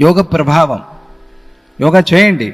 యోగ ప్రభావం. యోగా చేయండి.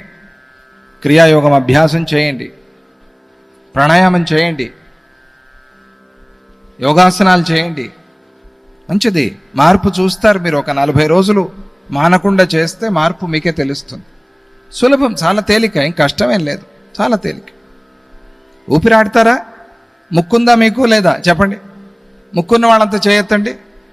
క్రియాయోగం అభ్యాసం చేయండి. ప్రాణాయామం చేయండి. యోగాసనాలు చేయండి. మంచిది. మార్పు చూస్తారు మీరు. ఒక నలభై రోజులు మానకుండా చేస్తే మార్పు మీకే తెలుస్తుంది. సులభం. చాలా తేలిక. ఏం కష్టమేం లేదు. చాలా తేలిక. ఊపిరాడతారా? ముక్కుందా మీకు లేదా? చెప్పండి. ముక్కున్న వాళ్ళంతా చేయొద్దండి?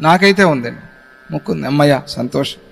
నాకైతే ఉందండి. ముక్కుంది. అమ్మయ్య సంతోషం.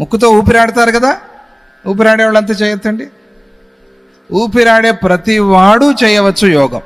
ముక్కుతో ఊపిరాడతారు కదా? ఊపిరాడే వాళ్ళంతా చేయొద్దండి ఊపిరాడే ప్రతి వాడు చేయవచ్చు యోగం.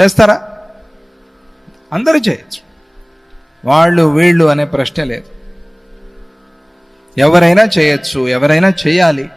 చేస్తారా? అందరూ చేయొచ్చు. వాళ్ళు వీళ్ళు అనే ప్రశ్న లేదు. ఎవరైనా చేయొచ్చు ఎవరైనా చేయాలి.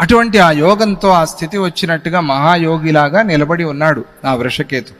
అటువంటి ఆ యోగంతో ఆ స్థితి వచ్చినట్టుగా మహాయోగిలాగా నిలబడి ఉన్నాడు ఆ వృషకేతు.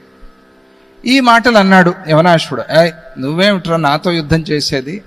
ఈ మాటలు అన్నాడు యవనాశ్వుడు. ఏ నువ్వేమిట్రా నాతో యుద్ధం చేసేది?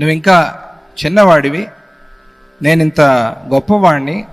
నువ్వు ఇంకా చిన్నవాడివి. నేను ఇంత గొప్పవాణ్ణి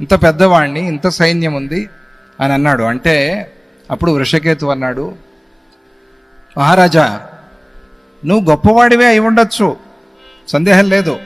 ఇంత పెద్దవాణ్ణి ఇంత సైన్యం ఉంది అని అన్నాడు. అంటే అప్పుడు వృషకేతు అన్నాడు మహారాజా నువ్వు గొప్పవాడివే అయి ఉండొచ్చు. సందేహం లేదు.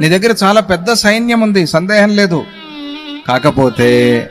నీ దగ్గర చాలా పెద్ద సైన్యం ఉంది సందేహం లేదు. కాకపోతే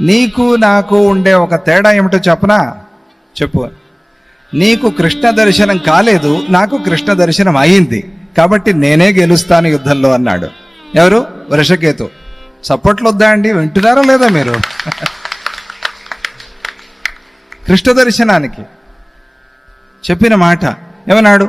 నీకు నాకు ఉండే ఒక తేడా ఏమిటో చెప్పనా? చెప్పు. నీకు కృష్ణ దర్శనం కాలేదు నాకు కృష్ణ దర్శనం అయింది. కాబట్టి నేనే గెలుస్తాను యుద్ధంలో అన్నాడు. ఎవరు? వృషకేతు. సపోర్ట్లు వద్దా అండి? వింటున్నారా లేదా మీరు? కృష్ణ దర్శనానికి చెప్పిన మాట ఏమన్నాడు?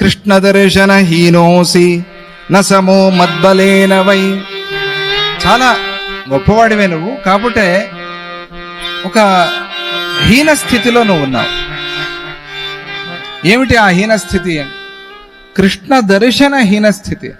కృష్ణ దర్శన హీనోసి నసమో మద్బలేనవై చాలా గొప్పవాడివే నువ్వు కాబట్టే ఒక హీన స్థితిలో నువ్వు ఉన్నావు. ఏమిటి ఆ హీన స్థితి కృష్ణ దర్శన హీనస్థితి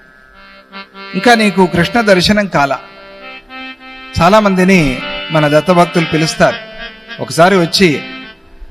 ఇంకా నీకు కృష్ణ దర్శనం కాల. చాలామందిని మన దత్తభక్తులు పిలుస్తారు. ఒకసారి వచ్చి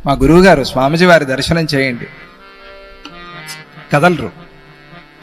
మా గురువుగారు స్వామిజీ వారి దర్శనం చేయండి. కదలరు.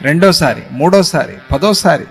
రెండోసారి మూడోసారి పదోసారి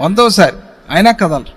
వందోసారి అయినా కదలరు.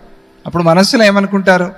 అప్పుడు మనస్సులో ఏమనుకుంటారు?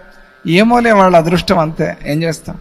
ఏమోలే వాళ్ళ అదృష్టం అంతే ఏం చేస్తాం?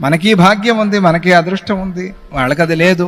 మనకి భాగ్యం ఉంది మనకి అదృష్టం ఉంది వాళ్ళకి అది లేదు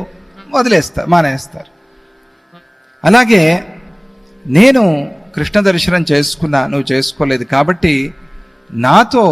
వదిలేస్తారు మానేస్తారు. అలాగే నేను కృష్ణ దర్శనం చేసుకున్నా నువ్వు చేసుకోలేదు కాబట్టి నాతో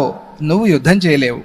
నువ్వు యుద్ధం చేయలేవు.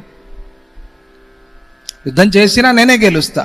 యుద్ధం చేసినా నేనే గెలుస్తా.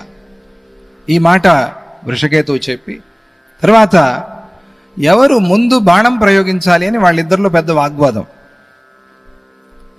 ఈ మాట వృషకేతువు చెప్పి తర్వాత ఎవరు ముందు బాణం ప్రయోగించాలి అని వాళ్ళిద్దరిలో పెద్ద వాగ్వాదం.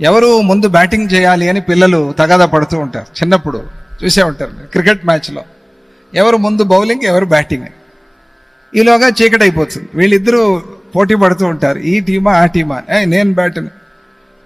ఎవరు ముందు బ్యాటింగ్ చేయాలి అని పిల్లలు తగాదా పడుతూ ఉంటారు. చిన్నప్పుడు చూసే ఉంటారు క్రికెట్ మ్యాచ్లో. ఎవరు ముందు బౌలింగ్ ఎవరు బ్యాటింగ్. ఈలోగా చీకటి అయిపోతుంది. వీళ్ళిద్దరూ పోటీ పడుతూ ఉంటారు. ఈ టీమా ఆ టీమా? ఏ నేను బ్యాట్ని.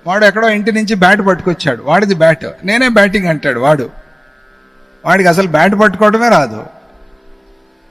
వాడు ఎక్కడో ఇంటి నుంచి బ్యాట్ పట్టుకొచ్చాడు. వాడిది బ్యాట్. నేనే బ్యాటింగ్ అంటాడు వాడు. వాడికి అసలు బ్యాట్ పట్టుకోవడమే రాదు.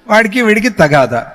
వాడికి వీడికి తగాదా.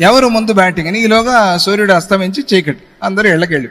ఎవరు ముందు బ్యాటింగ్ అని ఈలోగా సూర్యుడు అస్తమించి చీకటి. అందరూ ఇళ్ళకెళ్ళి.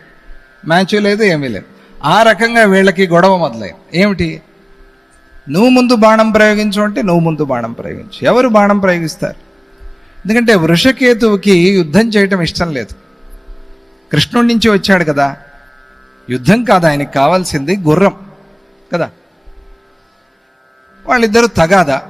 మ్యాచ్ లేదు ఏమీ లేదు. ఆ రకంగా వీళ్ళకి గొడవ మొదలైంది. ఏమిటి? నువ్వు ముందు బాణం ప్రయోగించు అంటే నువ్వు ముందు బాణం ప్రయోగించు. ఎవరు బాణం ప్రయోగిస్తారు? ఎందుకంటే వృషకేతువుకి యుద్ధం చేయటం ఇష్టం లేదు. కృష్ణుడి నుంచి వచ్చాడు కదా. యుద్ధం కాదు ఆయనకి కావాల్సింది గుర్రం కదా. వాళ్ళిద్దరూ తగాదా.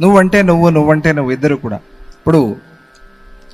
నువ్వంటే నువ్వు నువ్వంటే నువ్వు ఇద్దరు కూడా. ఇప్పుడు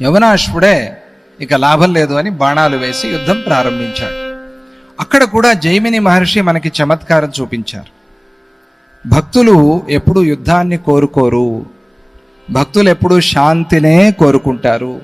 యవనాశ్వుడే ఇక లాభం లేదు అని బాణాలు వేసి యుద్ధం ప్రారంభించాడు. అక్కడ కూడా జైమిని మహర్షి మనకి చమత్కారం చూపించారు. భక్తులు ఎప్పుడు యుద్ధాన్ని కోరుకోరు. భక్తులు ఎప్పుడు శాంతినే కోరుకుంటారు.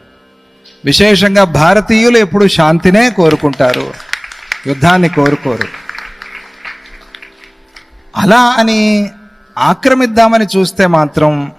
విశేషంగా భారతీయులు ఎప్పుడు శాంతినే కోరుకుంటారు. యుద్ధాన్ని కోరుకోరు. అలా అని ఆక్రమిద్దామని చూస్తే మాత్రం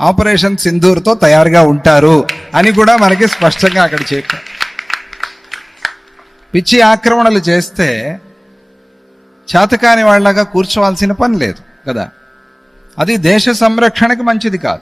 ఆపరేషన్ సింధూర్తో తయారుగా ఉంటారు అని కూడా మనకి స్పష్టంగా అక్కడ చెప్పారు. పిచ్చి ఆక్రమణలు చేస్తే చేతకాని వాళ్ళగా కూర్చోవాల్సిన పని లేదు కదా? అది దేశ సంరక్షణకి మంచిది కాదు.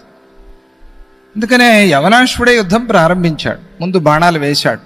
అందుకనే యవనాశ్వుడే యుద్ధం ప్రారంభించాడు ముందు బాణాలు వేశాడు.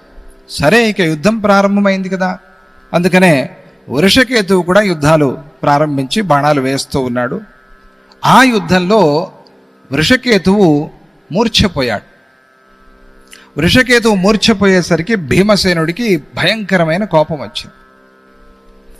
సరే ఇక యుద్ధం ప్రారంభమైంది కదా? అందుకనే వృషకేతువు కూడా యుద్ధాలు ప్రారంభించి బాణాలు వేస్తూ ఉన్నాడు. ఆ యుద్ధంలో వృషకేతువు మూర్ఛపోయాడు. వృషకేతువు మూర్ఛపోయేసరికి భీమసేనుడికి భయంకరమైన కోపం వచ్చింది.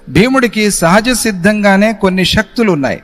భీముడికి సహజ సిద్ధంగానే కొన్ని శక్తులు ఉన్నాయి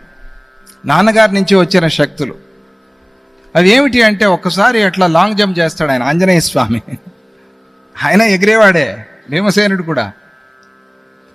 నాన్నగారి నుంచి వచ్చిన శక్తులు. అవి ఏమిటి అంటే ఒక్కసారి అట్లా లాంగ్ జంప్ చేస్తాడు ఆయన ఆంజనేయ స్వామి. ఆయన ఎగిరేవాడే భీమసేనుడు కూడా.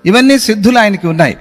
ఇవన్నీ సిద్ధులు ఆయనకి ఉన్నాయి.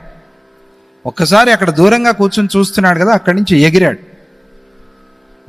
ఒక్కసారి అక్కడ దూరంగా కూర్చుని చూస్తున్నాడు కదా అక్కడి నుంచి ఎగిరాడు.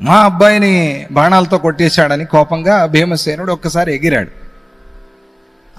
మా అబ్బాయిని బాణాలతో కొట్టేశాడని కోపంగా భీమసేనుడు ఒక్కసారి ఎగిరాడు.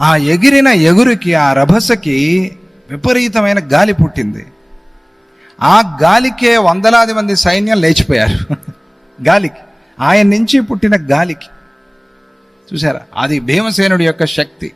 ఆ ఎగిరిన ఎగురుకి ఆ రభసకి విపరీతమైన గాలి పుట్టింది. ఆ గాలికే వందలాది మంది సైన్యం లేచిపోయారు. గాలికి ఆయన నుంచి పుట్టిన గాలికి. చూసారా అది భీమసేనుడి యొక్క శక్తి.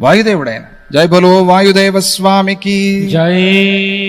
వాయుదేవుడు ఆయన జై బలో వాయుదేవ స్వామికి. జై.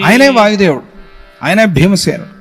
ఆయనే వాయుదేవుడు. ఆయనే భీమసేనుడు.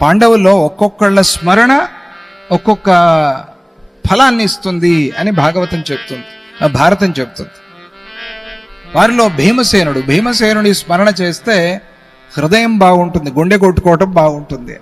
పాండవుల్లో ఒక్కొక్కళ్ళ స్మరణ ఒక్కొక్క ఫలాన్ని ఇస్తుంది అని భాగవతం చెప్తుంది భారతం చెప్తుంది. వారిలో భీమసేనుడు భీమసేనుడి స్మరణ చేస్తే హృదయం బాగుంటుంది గుండె కొట్టుకోవటం బాగుంటుంది.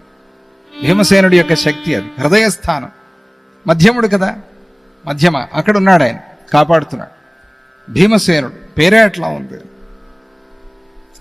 భీమసేనుడి యొక్క శక్తి అది హృదయ స్థానం మధ్యముడు కదా మధ్యమ అక్కడ ఉన్నాడు ఆయన కాపాడుతున్నాడు. భీమసేనుడు పేరే అట్లా ఉంది.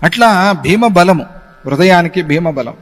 అట్లా భీమ బలము హృదయానికి భీమ బలం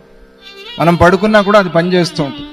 మనం పడుకున్నా కూడా అది పనిచేస్తూ ఉంటుంది.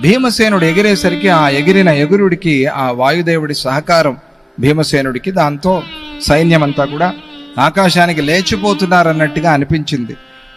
భీమసేనుడు ఎగిరేసరికి ఆ ఎగిరిన ఎగురుడికి ఆ వాయుదేవుడి సహకారం భీమసేనుడికి దాంతో సైన్యం అంతా కూడా ఆకాశానికి లేచిపోతున్నారన్నట్టుగా అనిపించింది.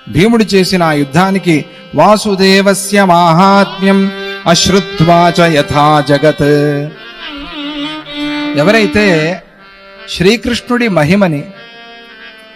భీముడు చేసిన ఆ యుద్ధానికి వాసుదేవస్య మాహాత్మ్యం అశ్రుత్వాచ యథా జగత్. ఎవరైతే శ్రీకృష్ణుడి మహిమని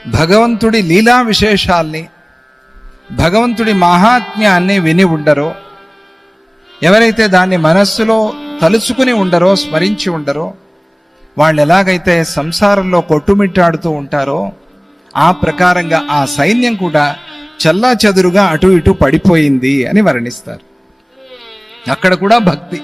భగవంతుడి లీలా విశేషాల్ని భగవంతుడి మహాత్మ్యాన్ని విని ఉండరో ఎవరైతే దాన్ని మనస్సులో తలుచుకుని ఉండరో స్మరించి ఉండరో వాళ్ళు ఎలాగైతే సంసారంలో కొట్టుమిట్టాడుతూ ఉంటారో ఆ ప్రకారంగా ఆ సైన్యం కూడా చల్లా చదురుగా అటు ఇటు పడిపోయింది అని వర్ణిస్తారు. అక్కడ కూడా భక్తి.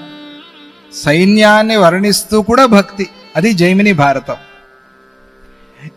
సైన్యాన్ని వర్ణిస్తూ కూడా భక్తి. అది జైమిని భారతం.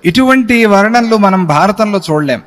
ఇటువంటి వర్ణనలు మనం భారతంలో చూడలేం.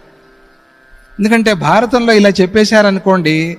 ఎందుకంటే భారతంలో ఇలా చెప్పేశారనుకోండి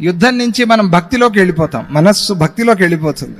యుద్ధం నుంచి మనం భక్తిలోకి వెళ్ళిపోతాం మనస్సు భక్తిలోకి వెళ్ళిపోతుంది.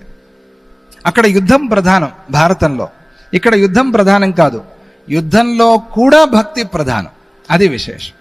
అక్కడ యుద్ధం ప్రధానం భారతంలో. ఇక్కడ యుద్ధం ప్రధానం కాదు యుద్ధంలో కూడా భక్తి ప్రధానం. అది విశేషం.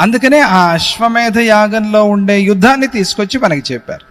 అందుకనే ఆ అశ్వమేధ యాగంలో ఉండే యుద్ధాన్ని తీసుకొచ్చి మనకి చెప్పారు.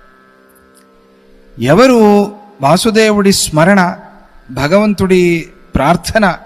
ఎవరు వాసుదేవుడి స్మరణ భగవంతుడి ప్రార్థన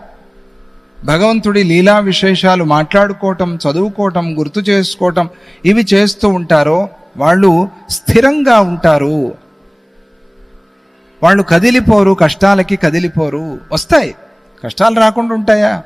భగవంతుడి లీలా విశేషాలు మాట్లాడుకోవటం చదువుకోవటం గుర్తు చేసుకోవటం ఇవి చేస్తూ ఉంటారో వాళ్ళు స్థిరంగా ఉంటారు. వాళ్ళు కదిలిపోరు కష్టాలకి కదిలిపోరు. వస్తాయి. కష్టాలు రాకుండా ఉంటాయా?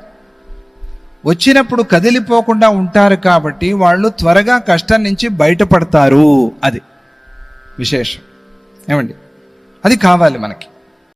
వచ్చినప్పుడు కదిలిపోకుండా ఉంటారు కాబట్టి వాళ్ళు త్వరగా కష్టం నుంచి బయటపడతారు. అది విశేషం. ఏమండి? అది కావాలి మనకి.